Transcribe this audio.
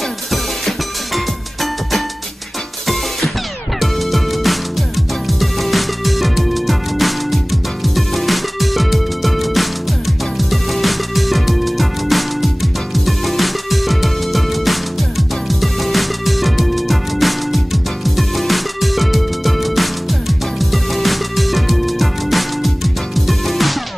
do.